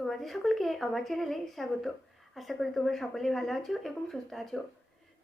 তোমাদের সকলকে আমার চ্যানেলে স্বাগত। আশা করি তোমরা সকলেই ভালো আছো এবং সুস্থ আছো।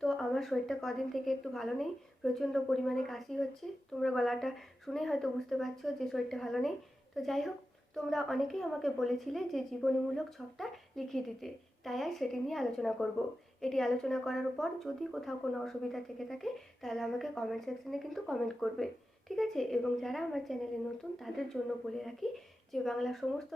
তো আমার শরীরটা কদিন থেকে একটু ভালো নেই, প্রচণ্ড পরিমাণে কাশি হচ্ছে। তোমরা গলাটা শুনেই হয়তো বুঝতে পারছ যে শরীরটা ভালো নেই। তো যাই হোক, তোমরা অনেকেই আমাকে বলেছিলে যে জীবনীমূলক ছকটা লিখিয়ে দিতে। তাই আজ সেটি নিয়ে আলোচনা করব। এটি আলোচনা করার পর যদি কোথাও কোনো অসুবিধা থেকে থাকে, তাহলে আমাকে কমেন্ট সেকশনে কিন্তু কমেন্ট করবে। ঠিক আছে? এবং যারা আমার চ্যানেলে নতুন, তাদের জন্য বলে রাখি যে বাংলা সমস্ত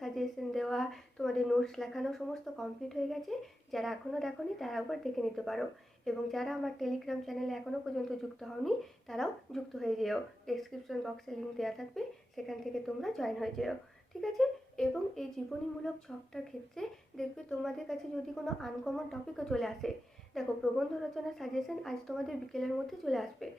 সাজেশন দেওয়া, তোমাদের নোটস লেখানো সমস্ত কমপ্লিট হয়ে গেছে। যারা এখনও দেখোনি, তারা একবার দেখে নিতে পারো। এবং যারা আমার টেলিগ্রাম চ্যানেলে এখনও পর্যন্ত যুক্ত হওনি, তারাও যুক্ত হয়ে যেও। ডেসক্রিপশন বক্সে লিঙ্ক দেওয়া থাকবে, সেখান থেকে তোমরা জয়েন হয়ে যেও। ঠিক আছে? এবং এই জীবনীমূলক ছকটার ক্ষেত্রে দেখবে তোমাদের কাছে যদি কোনো আনকমন টপিকও চলে আসে, দেখো প্রবন্ধ রচনার সাজেশন আজ তোমাদের বিকেলের মধ্যে চলে আসবে।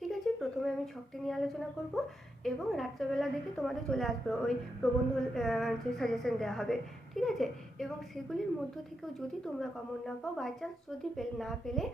ঠিক আছে? প্রথমে আমি ছকটি নিয়ে আলোচনা করব এবং রাত্রেবেলা দেখে তোমাদের চলে আসবে। ওই প্রবন্ধ যে সাজেশন দেওয়া হবে। ঠিক আছে? এবং সেগুলির মধ্য থেকেও যদি তোমরা কমন না পাও বাই চান্স যদি পেলে, না পেলে,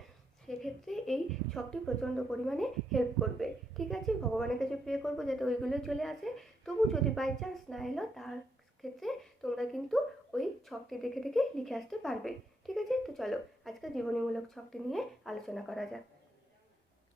সেক্ষেত্রে এই ছকটি প্রচণ্ড পরিমাণে হেল্প করবে। ঠিক আছে? ভগবানের কাছে প্রে করব যাতে ওইগুলো চলে আসে। তবু যদি বাই চান্স না এলো, তার ক্ষেত্রে তোমরা কিন্তু ওই ছকটি দেখে দেখে লিখে আসতে পারবে। ঠিক আছে? তো চলো আজকে জীবনীমূলক ছকটি নিয়ে আলোচনা করা যাক।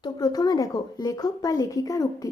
তো প্রথমে দেখো, লেখক বা লেখিকার উক্তি।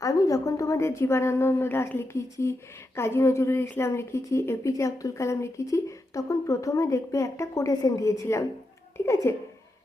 আমি যখন তোমাদের জীবনানন্দ দাস লিখিয়েছি কাজী নজরুল ইসলাম লিখেছি এপিজে আব্দুল কালাম লিখেছি, তখন প্রথমে দেখবে একটা কোটেশন দিয়েছিলাম, ঠিক আছে?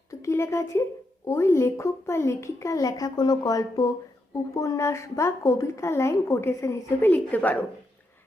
তো কী লেখা আছে? ওই লেখক বা লেখিকার লেখা কোনো গল্প, উপন্যাস বা কবিতা লাইন কোটেশন হিসেবে লিখতে পারো।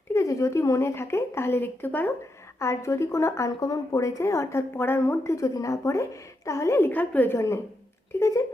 ঠিক আছে? যদি মনে থাকে তাহলে লিখতে পারো। আর যদি কোনো আনকমন পড়ে যায়, অর্থাৎ পড়ার মধ্যে যদি না পড়ে, তাহলে লেখার প্রয়োজন নেই, ঠিক আছে?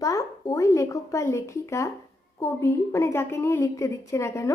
বা ওই লেখক বা লেখিকা, কবি মানে যাকে নিয়ে লিখতে দিচ্ছে না কেন,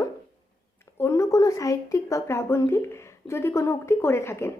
অন্য কোনো সাহিত্যিক বা প্রাবন্ধিক যদি কোনো উক্তি করে থাকেন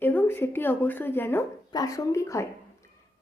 এবং সেটি অবশ্যই যেন প্রাসঙ্গিক হয়।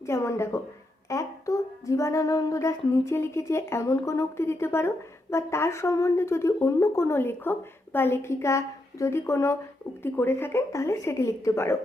যেমন দেখো, এক তো জীবনানন্দ দাস নিচে লিখেছে এমন কোনো উক্তি দিতে পারো বা তার সম্বন্ধে যদি অন্য কোনো লেখক বা লেখিকা যদি কোনো উক্তি করে থাকেন, তাহলে সেটি লিখতে পারো।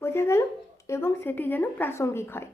বোঝা গেল? এবং সেটি যেন প্রাসঙ্গিক হয়।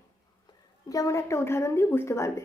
যেমন একটা উদাহরণ দিয়ে বুঝতে পারবে।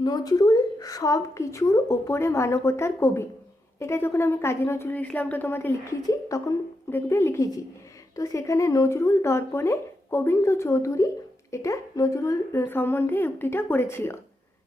নজরুল সব কিছুর ওপরে মানবতার কবি। এটা যখন আমি কাজী নজরুল ইসলামটা তোমাদের লিখিয়েছি, তখন দেখবে লিখিয়েছি। তো সেখানে নজরুল দর্পণে কবীন্দ্র চৌধুরী এটা নজরুল সম্বন্ধে উক্তিটা করেছিল।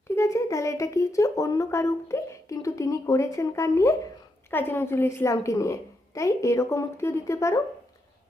ঠিক আছে? তাহলে এটা কি হচ্ছে? অন্য কারও উক্তি? কিন্তু তিনি করেছেন কার নিয়ে? কাজী নজরুল ইসলামকে নিয়ে। তাই এরকম উক্তিও দিতে পারো,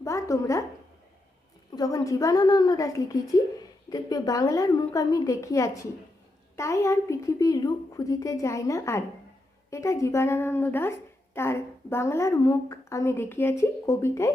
বা তোমরা যখন জীবানানন্দ দাস লিখেছি, দেখবে বাংলার মুখ আমি দেখিয়াছি। তাই আর পৃথিবীর রূপ খুঁজিতে যায় না আর। এটা জীবানানন্দ দাস তার বাংলার মুখ আমি দেখিয়াছি কবিতায়।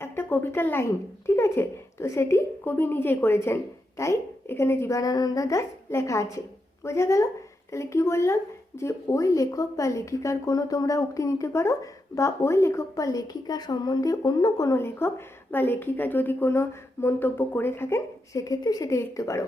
একটা কবিতার লাইন, ঠিক আছে? তো সেটি কবি নিজেই করেছেন। তাই এখানে জীবানানন্দ দাস লেখা আছে। বোঝা গেল? তাহলে কি বললাম? যে ওই লেখক বা লেখিকার কোনো তোমরা উক্তি নিতে পারো বা ওই লেখক বা লেখিকা সম্বন্ধে অন্য কোনো লেখক বা লেখিকা যদি কোনো মন্তব্য করে থাকেন, সেক্ষেত্রে সেটা লিখতে পারো।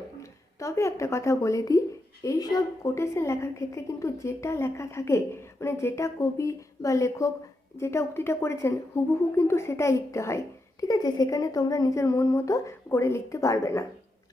তবে একটা কথা বলে দিই এই সব কোটেশন লেখার ক্ষেত্রে কিন্তু যেটা লেখা থাকে মানে যেটা কবি বা লেখক যেটা উক্তিটা করেছেন, হুবহু কিন্তু সেটাই লিখতে হয়, ঠিক আছে? সেখানে তোমরা নিজের মন মতো গড়ে লিখতে পারবে না।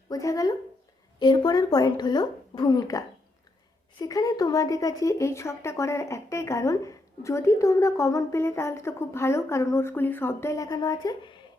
বোঝা গেল? এরপরের পয়েন্ট হলো ভূমিকা। সেখানে তোমাদের কাছে এই ছকটা করার একটাই কারণ, যদি তোমরা কমন পেলে তাহলে তো খুব ভালো, কারণ নোটসগুলি সবটাই লেখানো আছে।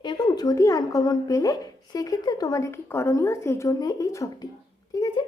এবং যদি আনকমন পেলে, সেক্ষেত্রে তোমাদের কি করণীয় সেই জন্যে এই ছকটি, ঠিক আছে?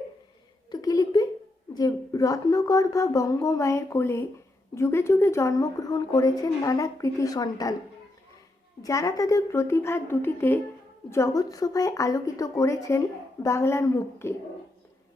তো কী লিখবে? যে রত্নকর বা বঙ্গ মায়ের কোলে যুগে যুগে জন্মগ্রহণ করেছেন নানা কৃতি সন্তান। যারা তাদের প্রতিভার দুটিতে জগৎসভায় আলোকিত করেছেন বাংলার মুখকে।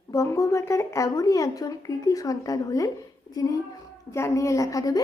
বঙ্গমাতার এমনই একজন কৃতি সন্তান হলেন যিনি যার নিয়ে লেখা দেবে,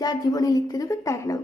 যার জীবনে লিখতে দেবে তার নাম।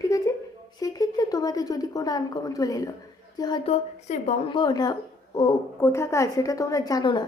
ঠিক আছে? সেক্ষেত্রে তোমাদের যদি কোনো আনকমন চলে এলো, যে হয়তো সে বঙ্গ না ও কোথাকার সেটা তোমরা জানো না,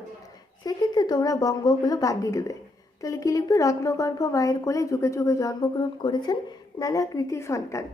সেক্ষেত্রে তোমরা বঙ্গগুলো বাদ দিয়ে দেবে। তাহলে কী লিখবে? রত্নগর্ভ মায়ের কোলে যুগে যুগে জন্মগ্রহণ করেছেন নানা কৃতি সন্তান।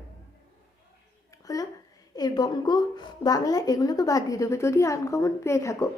হলো? এই বঙ্গ, বাংলা এগুলোকে বাদ দিয়ে দেবে। যদি আনকমন পেয়ে থাকো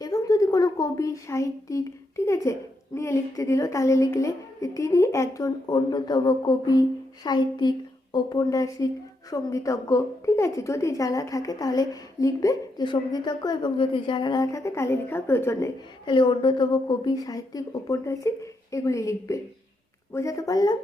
এবং যদি কোনো কবি, সাহিত্যিক, ঠিক আছে, নিয়ে লিখতে দিল, তাহলে লিখলে যে তিনি একজন অন্যতম কবি, সাহিত্যিক, ঔপন্যাসিক, সঙ্গীতজ্ঞ, ঠিক আছে, যদি জানা থাকে তাহলে লিখবে যে সঙ্গীতজ্ঞ এবং যদি জানা না থাকে তাহলে লেখার প্রয়োজন নেই। তাহলে অন্যতম কবি, সাহিত্যিক, ঔপন্যাসিক এগুলি লিখবে। বোঝাতে পারলাম?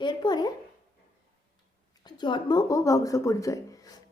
এরপরে জন্ম ও বংশ পরিচয়।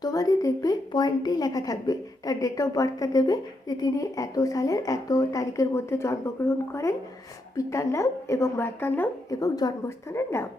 তোমাদের দেখবে পয়েন্টেই লেখা থাকবে। তার ডেট অফ বার্থটা দেবে যে তিনি এত সালের এত তারিখের মধ্যে জন্মগ্রহণ করেন। পিতার নাম এবং মাতার নাম এবং জন্মস্থানের নাম।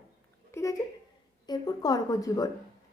ঠিক আছে? এরপর কর্মজীবন।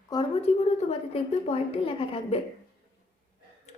কর্মজীবনও তোমাদের দেখবে পয়েন্টে লেখা থাকবে।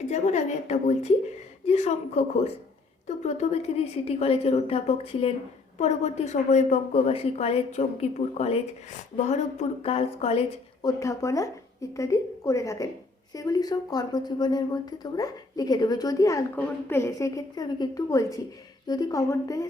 যেমন আমি একটা বলছি যে শঙ্খ ঘোষ। তো প্রথমে তিনি সিটি কলেজের অধ্যাপক ছিলেন। পরবর্তী সময়ে বঙ্গবাসী কলেজ চঙ্কিপুর কলেজ, বহরমপুর গার্লস কলেজ অধ্যাপনা ইত্যাদি করে থাকেন। সেগুলি সব কর্মজীবনের মধ্যে তোমরা লিখে দেবে। যদি আনকমন পেলে, সেক্ষেত্রে আমি কিন্তু বলছি, যদি কমন পেলে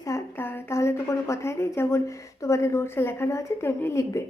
তাহলে তো কোনো কথাই নেই। যেমন তোমাদের নোটসে লেখানো আছে, তেমনি লিখবে।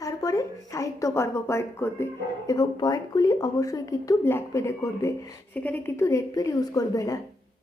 তারপরে সাহিত্য কর্ম পয়েন্ট করবে এবং পয়েন্টগুলি অবশ্যই কিন্তু ব্ল্যাক পেনে করবে। সেখানে কিন্তু রেড পেন ইউজ করবে না।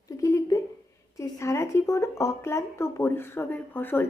তো কী লিখবে? যে সারা জীবন অক্লান্ত পরিশ্রমের ফসল,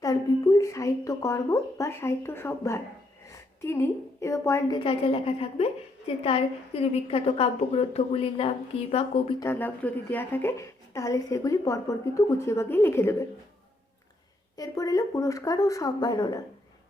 তার বিপুল সাহিত্য কর্ম বা সাহিত্য সম্ভার। তিনি এবার পয়েন্টে যা যা লেখা থাকবে যে তার তিনি বিখ্যাত কাব্যগ্রন্থগুলির নাম কী বা কবিতার নাম যদি দেওয়া থাকে, তাহলে সেগুলি পরপর কিন্তু গুছিয়ে বাগিয়ে লিখে দেবে। এরপর এলো পুরস্কার ও সম্মাননা।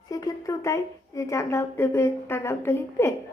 সেক্ষেত্রেও তাই যে যার নাম দেবে, তার নামটা লিখবে,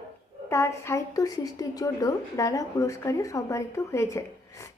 তার সাহিত্য সৃষ্টির জন্য নানা পুরস্কারে সম্মানিত হয়েছে।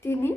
তিনি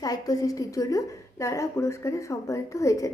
সাহিত্য সৃষ্টির জন্য নানা পুরস্কারে সম্মানিত হয়েছেন।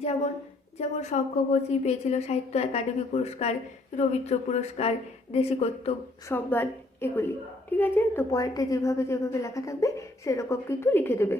যেমন যেমন শঙ্খবচী পেয়েছিল সাহিত্য একাডেমি পুরস্কার, রবীন্দ্র পুরস্কার, দেশিকত্ব সম্মান এগুলি। ঠিক আছে? তো পয়েন্টে যেভাবে যেভাবে লেখা থাকবে, সেরকম কিন্তু লিখে দেবে।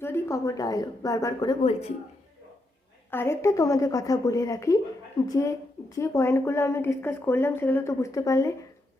যদি কমন না এলো বারবার করে বলছি। আরেকটা তোমাদের কথা বলে রাখি, যে যে পয়েন্টগুলো আমি ডিসকাস করলাম, সেগুলো তো বুঝতে পারলে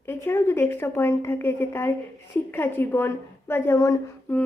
এছাড়াও যদি এক্সট্রা পয়েন্ট থাকে যে তার শিক্ষা জীবন বা যেমন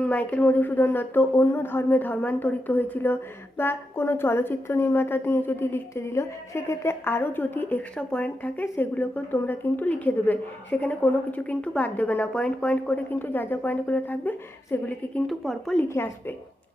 মাইকেল মধুসূদন দত্ত অন্য ধর্মে ধর্মান্তরিত হয়েছিল বা কোনো চলচ্চিত্র নির্মাতা নিয়ে যদি লিখতে দিল, সেক্ষেত্রে আরও যদি এক্সট্রা পয়েন্ট থাকে সেগুলোকেও তোমরা কিন্তু লিখে দেবে। সেখানে কোনো কিছু কিন্তু বাদ দেবে না। পয়েন্ট পয়েন্ট করে কিন্তু যা যা পয়েন্টগুলো থাকবে, সেগুলিকে কিন্তু পরপর লিখে আসবে।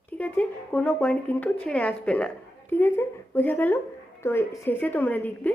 ঠিক আছে? কোনো পয়েন্ট কিন্তু ছেড়ে আসবে না। ঠিক আছে? বোঝা গেল? তো শেষে তোমরা লিখবে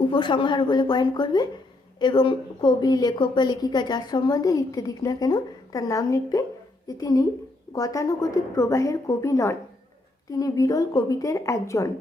উপসংহার বলে পয়েন্ট করবে এবং কবি, লেখক বা লেখিকা যার সম্বন্ধে লিখতে দিক না কেন, তার নাম লিখবে যে তিনি গতানুগতিক প্রবাহের কবি নন। তিনি বিরল কবিদের একজন।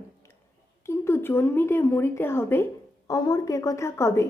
কিন্তু জন্মিতে মরিতে হবে অমর কে কথা কবে?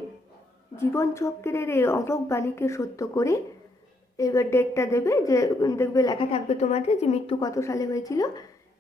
জীবন চক্রের এই অনক বাণীকে সত্য করে এবার ডেটটা দেবে যে, দেখবে লেখা থাকবে তোমাদের যে মৃত্যু কত সালে হয়েছিল,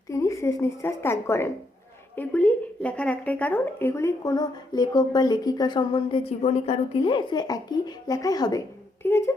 তিনি শেষ নিঃশ্বাস ত্যাগ করেন। এগুলি লেখার একটাই কারণ, এগুলি কোনো লেখক বা লেখিকা সম্বন্ধে জীবনী কারু দিলে সে একই লেখাই হবে, ঠিক আছে?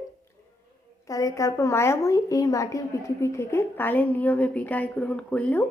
তাহলে তারপর মায়াময়ী এই মাটির পৃথিবী থেকে কালের নিয়মে বিদায় গ্রহণ করলেও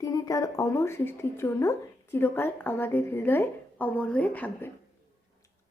তিনি তার অমর সৃষ্টির জন্য চিরকাল আমাদের হৃদয়ে অমর হয়ে থাকবেন।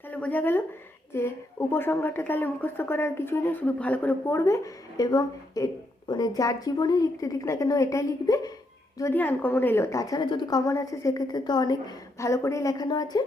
তাহলে বোঝা গেল যে উপসংহারটা তাহলে মুখস্থ করার কিছুই নেই, শুধু ভালো করে পড়বে এবং মানে যার জীবনে লিখতে দিক না কেন এটাই লিখবে যদি আনকমন এলো। তাছাড়া যদি কমন আছে, সেক্ষেত্রে তো অনেক ভালো করেই লেখানো আছে।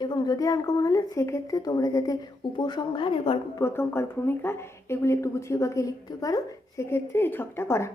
এবং যদি আনকমন হলে, সেক্ষেত্রে তোমরা যাতে উপসংহার এবং প্রথম কর ভূমিকা, এগুলি একটু গুছিয়ে বাকিয়ে লিখতে পারো, সেক্ষেত্রে এই ছকটা করা।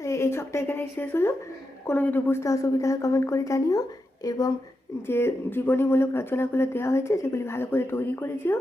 এই ছকটা এখানে শেষ হলো। কোনো যদি বুঝতে অসুবিধা হয় কমেন্ট করে জানিও। এবং যে জীবনীমূলক রচনাগুলো দেওয়া হয়েছে, সেগুলি ভালো করে তৈরি করে যেও।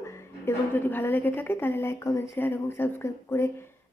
এবং যদি ভালো লেগে থাকে, তাহলে লাইক কমেন্ট শেয়ার এবং সাবস্ক্রাইব করে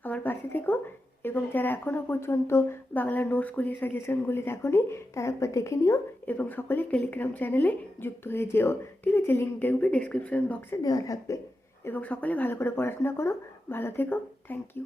আমার পাশে থেকো। এবং যারা এখনও পর্যন্ত বাংলা নোটসগুলি সাজেশনগুলি দেখনি, তারা একবার দেখে নিও এবং সকলে টেলিগ্রাম চ্যানেলে যুক্ত হয়ে যেও। ঠিক আছে লিঙ্ক দেখবে ডিসক্রিপশন বক্সে দেওয়া থাকবে। এবং সকলে ভালো করে পড়াশোনা করো, ভালো থেকো থ্যাংক ইউ